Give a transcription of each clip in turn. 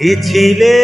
ছিলে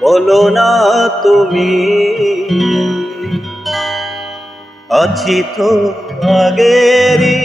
বলো না তুমি। আছি তো আগেরই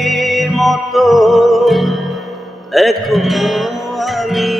মতো, এখনও আমি।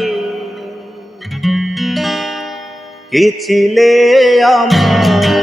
কি ছিলে আমার?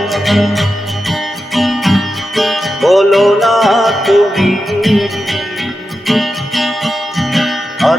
বলো না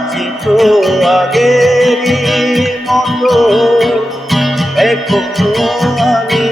আছি তো আগেরই মতো। এখনও আমি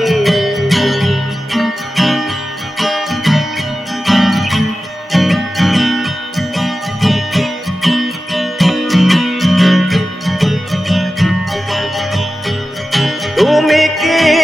তুমি কি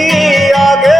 তুমি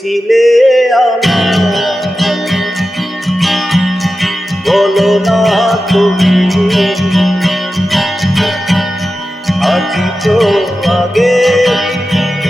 ছিলে আমার বলো না তুমি। আজ তো আগে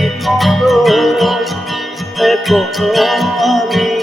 এখনও আমি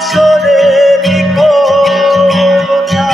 বাসরের কথা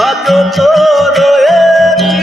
আজ তো রয়েছি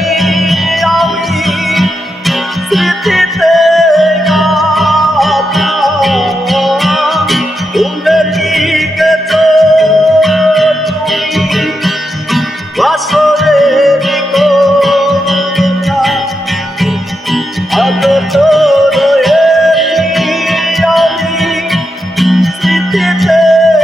আমি স্মৃতিতে বাসরের কথা আজ তো